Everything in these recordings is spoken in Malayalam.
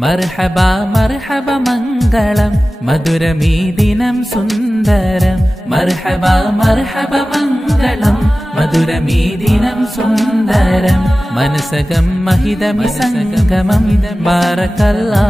മർഹബ മർഹബ മംഗളം മധുരമീ ദിനം സുന്ദരം. മർഹബ മർഹബ മംഗളം മധുരമീ ദിനം സുന്ദരം. മനസകം മഹിതമി സംഗമം ബാരക്കല്ലാ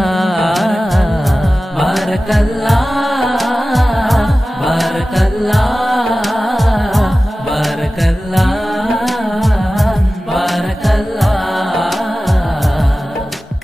ബാരക്കല്ലാ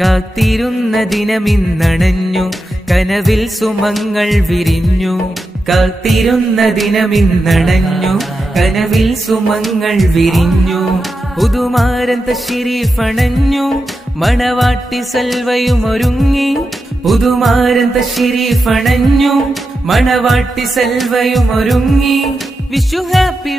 കാത്തിരുന്ന ദിനമിന്നണഞ്ഞു. കനവിൽ സുമങ്ങൾ വിരിഞ്ഞു. കാത്തിരുന്ന ദിനമിന്നണഞ്ഞു. കനവിൽ സുമങ്ങൾ വിരിഞ്ഞു. പുതുമാരൻ തശിരീഫണഞ്ഞു മണവാട്ടി സൽവയും ഒരുങ്ങി. പുതുമാരൻ തശിരീഫണഞ്ഞു മണവാട്ടി സൽവയും ഒരുങ്ങി. Wish you happy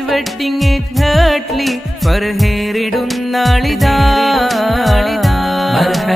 wedding it heartily. ഫർഹേറിടുന്നാളിതാ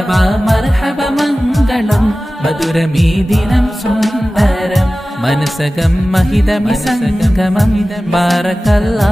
മർഹബ മർഹബ മംഗളം മധുരമീ ദിനം സുന്ദരം മനസകം മഹിതമി സംഗമം ബാരക്കല്ലാ